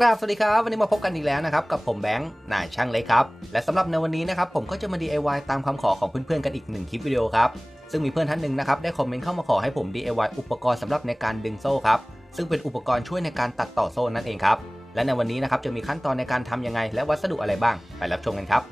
ครับสวัสดีครับ วันนี้มาพบกันอีกแล้วนะครับ กับผมแบงค์นายช่างเล็กครับ และสำหรับในวันนี้นะครับ ผมก็จะมา DIY ตามคำขอของเพื่อนๆกันอีกหนึ่งคลิปวิดีโอครับ ซึ่งมีเพื่อนท่านหนึ่งนะครับ ได้คอมเมนต์เข้ามาขอให้ผม DIY อุปกรณ์สำหรับในการดึงโซ่ครับ ซึ่งเป็นอุปกรณ์ช่วยในการตัดต่อโซ่นั่นเองครับ และในวันนี้นะครับจะมีขั้นตอนในการทำยังไง และวัสดุอะไรบ้าง ไปรับชมกันครับ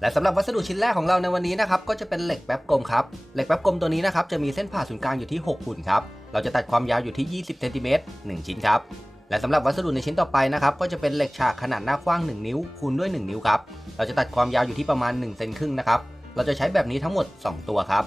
และสำหรับวัสดุชิ้นแรกของเราในวันนี้นะครับก็จะเป็นเหล็กแป๊บกลมครับเหล็กแป๊บกลมตัวนี้นะครับจะมีเส้นผ่าศูนย์กลางอยู่ที่6หุ่นครับเราจะตัดความยาวอยู่ที่ 20เซนติเมตร1ชิ้นครับ และสำหรับวัสดุในชิ้นต่อไปนะครับก็จะเป็นเหล็กฉากขนาดหน้ากว้าง 1 นิ้วคูณด้วย 1 นิ้วครับเราจะตัดความยาวอยู่ที่ประมาณ1เซนครึ่งนะครับเราจะใช้แบบนี้ทั้งหมด 2 ตัวครับ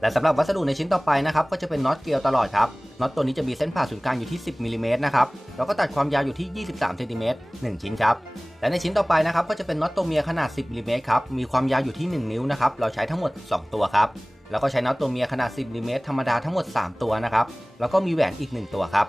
และสำหรับวัสดุในชิ้นต่อไปนะครับก็จะเป็นน็อตเกลียวตลอดครับน็อตตัวนี้จะมีเส้นผ่าศูนย์กลางอยู่ที่ 10มิลลิเมตรนะครับเราก็ตัดความยาวอยู่ที่ 23เซนติเมตร1ชิ้นครับและในชิ้นต่อไปนะครับก็จะเป็นน็อตตัวเมียขนาด 10มิลลิเมตรครับมีความยาวอยู่ที่ 1 นิ้วนะครับเราใช้ทั้งหมด 2 ตัวครับแล้วก็ใช้น็อตตัวเมียขนาด 10มิลิเมตรธรรมดาทั้งหมด 3 ตัวนะครับแล้วก็มีแหวนอีก 1 ตัวครับ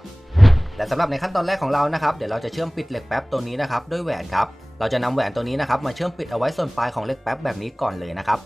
และสำหรับในขั้นตอนแรกของเรานะครับเดี๋ยวเราจะเชื่อมปิดเหล็กแป๊บตัวนี้นะครับด้วยแหวนครับเราจะนำแหวนตัวนี้นะครับมาเชื่อมปิดเอาไว้ส่วนปลายของเหล็กแป๊บแบบนี้ก่อนเลยนะครับ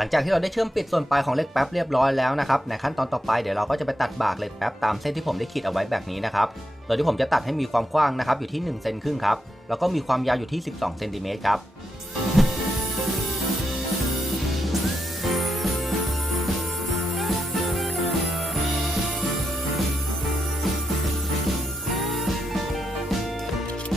หลังจากที่เราได้เชื่อมปิดส่วนปลายของเหล็กแป๊บเรียบร้อยแล้วนะครับในขั้นตอนต่อไปเดี๋ยวเราก็จะไปตัดบากเหล็กแป๊บตามเส้นที่ผมได้ขีดเอาไว้แบบนี้นะครับโดยที่ผมจะตัดให้มีความกว้างนะครับอยู่ที่1เซนครึ่งครับแล้วก็มีความยาวอยู่ที่ 12เซนติเมตรครับ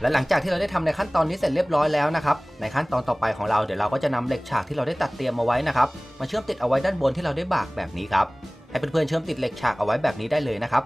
และหลังจากที่เราได้ทำในขั้นตอนนี้เสร็จเรียบร้อยแล้วนะครับ ในขั้นตอนต่อไปของเราเดี๋ยวเราก็จะนำเหล็กฉากที่เราได้ตัดเตรียมเอาไว้นะครับ มาเชื่อมติดเอาไว้ด้านบนที่เราได้บากแบบนี้ครับ ให้เพื่อนๆเชื่อมติดเหล็กฉากเอาไว้แบบนี้ได้เลยนะครับ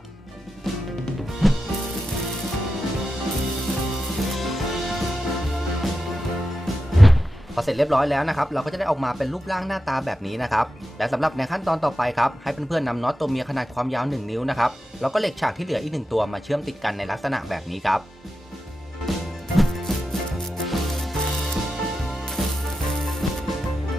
พอเสร็จเรียบร้อยแล้วนะครับ เราก็จะได้ออกมาเป็นรูปร่างหน้าตาแบบนี้นะครับ และสำหรับในขั้นตอนต่อไปครับ ให้เพื่อนๆนำน็อตตัวเมียขนาดความยาว 1 นิ้วนะครับ แล้วก็เหล็กฉากที่เหลืออีกหนึ่งตัวมาเชื่อมติดกันในลักษณะแบบนี้ครับ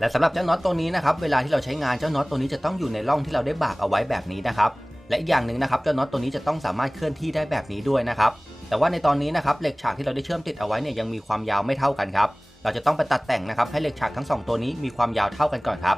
และสำหรับเจ้าน็อตตัวนี้นะครับเวลาที่เราใช้งานเจ้าน็อตตัวนี้จะต้องอยู่ในร่องที่เราได้บากเอาไว้แบบนี้นะครับและอีกอย่างหนึ่งนะครับเจ้าน็อตตัวนี้จะต้องสามารถเคลื่อนที่ได้แบบนี้ด้วยนะครับแต่ว่าในตอนนี้นะครับเหล็กฉากที่เราได้เชื่อมติดเอาไว้เนี่ยยังมีความยาวไม่เท่ากันครับเราจะต้องไปตัดแต่งนะครับให้เหล็กฉากทั้ง 2 ตัวนี้มีความยาวเท่ากันก่อนครับ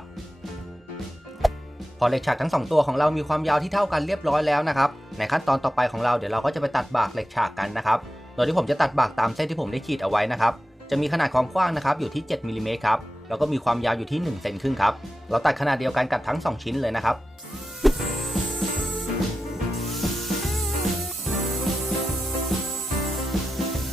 พอเหล็กฉากทั้ง 2 ตัวของเรามีความยาวที่เท่ากันเรียบร้อยแล้วนะครับในขั้นตอนต่อไปของเราเดี๋ยวเราก็จะไปตัดบากเหล็กฉากกันนะครับโดยที่ผมจะตัดบากตามเส้นที่ผมได้ขีดเอาไว้นะครับจะมีขนาดความกว้างนะครับอยู่ที่ 7มิลลิเมตรครับ แล้วก็มีความยาวอยู่ที่1เซนครึ่งครับ เราตัดขนาดเดียวกันกับทั้ง 2 ชิ้นเลยนะครับ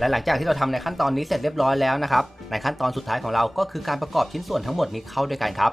และหลังจากที่เราทำในขั้นตอนนี้เสร็จเรียบร้อยแล้วนะครับ ในขั้นตอนสุดท้ายของเราก็คือการประกอบชิ้นส่วนทั้งหมดนี้เข้าด้วยกันครับ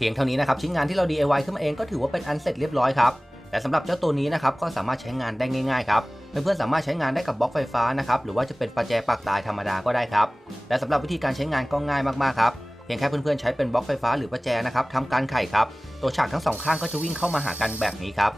พียงเท่านี้นะครับชิ้นงานที่เรา DIY ขึ้นมาเองก็ถือว่าเป็นอันเสร็จเรียบร้อยครับและสำหรับเจ้าตัวนี้นะครับก็สามารถใช้งานได้ง่ายๆครับเพื่อนๆสามารถใช้งานได้กับบล็อกไฟฟ้านะครับหรือว่าจะเป็นประแจปากตายธรรมดาก็ได้ครับและสำหรับวิธีการใช้งานก็ง่ายมากๆครับเพียงแค่เพื่อนๆใช้เป็นบล็อกไฟฟ้าหรือประแจนะครับทำการไข่ครับตัวฉากทั้งสองข้างก็จะวิ่งเข้ามาหากันแบบนี้ครับ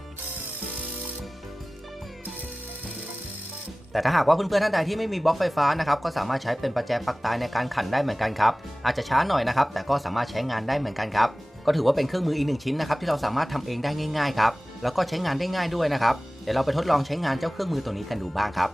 แต่ถ้าหากว่าเพื่อนๆท่านใดที่ไม่มีบล็อกไฟฟ้านะครับก็สามารถใช้เป็นประแจปักตายในการขันได้เหมือนกันครับอาจจะช้าหน่อยนะครับแต่ก็สามารถใช้งานได้เหมือนกันครับ ก็ถือว่าเป็นเครื่องมืออีกหนึ่งชิ้นนะครับที่เราสามารถทำเองได้ง่ายๆครับแล้วก็ใช้งานได้ง่ายด้วยนะครับเดี๋ยวเราไปทดลองใช้งานเจ้าเครื่องมือตัวนี้กันดูบ้างครับ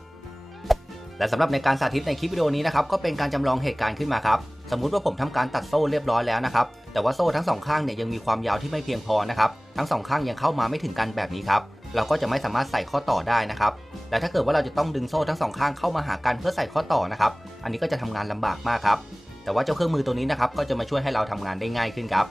และสำหรับในการสาธิตในคลิปวิดีโอนี้นะครับก็เป็นการจำลองเหตุการณ์ขึ้นมาครับสมมุติว่าผมทำการตัดโซ่เรียบร้อยแล้วนะครับแต่ว่าโซ่ทั้งสองข้างเนี่ยยังมีความยาวที่ไม่เพียงพอนะครับทั้งสองข้างยังเข้ามาไม่ถึงกันแบบนี้ครับเราก็จะไม่สามารถใส่ข้อต่อได้นะครับและถ้าเกิดว่าเราจะต้องดึงโซ่ทั้งสองข้างเข้ามาหากันเพื่อใส่ข้อต่อนะครับอันนี้ก็จะทำงานลำบากมากครับแต่ว่าเจ้าเครื่องมือตัวนี้นะครับก็จะมาช่วยให้เราทำงานได้ง่ายขึ้นครับ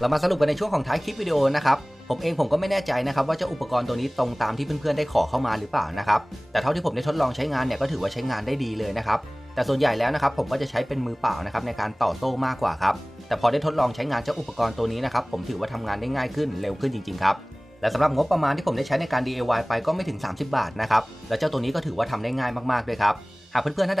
เรามาสรุปกันในช่วงของท้ายคลิปวิดีโอนะครับผมเองผมก็ไม่แน่ใจนะครับว่าเจ้าอุปกรณ์ตัวนี้ตรงตามที่เพื่อนๆได้ขอเข้ามาหรือเปล่านะครับแต่เท่าที่ผมได้ทดลองใช้งานเนี่ยก็ถือว่าใช้งานได้ดีเลยนะครับแต่ส่วนใหญ่แล้วนะครับผมก็จะใช้เป็นมือเปล่านะครับในการต่อโต้มากกว่าครับแต่พอได้ทดลองใช้งานเจ้าอุปกรณ์ตัวนี้นะครับผมถือว่าทำงานได้ง่ายขึ้นเร็วขึ้นจริงๆครับและสำหรับงบประมาณที่ผมได้ใช้ในการ DIY ไปก็ไม่ถึง 30 บาทนะครับ แล้วเจ้าตัวนี้ก็ถือว่าทำได้ง่ายมากๆด้วยครับ หากเพื่อนๆท่านใ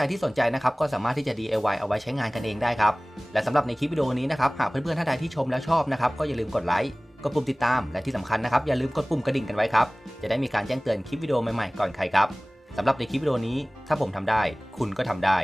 ดที่สนใจนะครับก็สามารถที่จะ DIY เอาไว้ใช้งานกันเองได้ครับ และสำหรับในคลิปวิดีโอนี้นะครับหากเพื่อนๆท่านใดที่ชมแล้วชอบนะครับก็อย่าลืมกดไลค์กดปุ่มติดตามและที่สำคัญนะครับอย่าลืมกดปุ่มกระดิ่งกันไว้ครับจะได้มีการแจ้งเตือนคลิปวิดีโอใหม่ๆก่อนใครครับสำหรับในคลิปวิดีโอนี้ถ้าผมทำได้ คุณก็ทำได้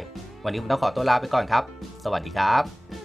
วันนี้ผมต้องขอตัวลาไปก่อนครับ สวัสดีครับ